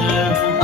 Miller.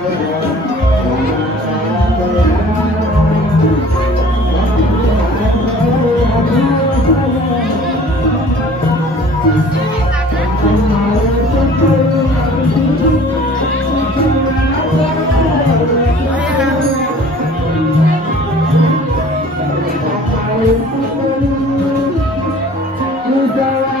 Udawa.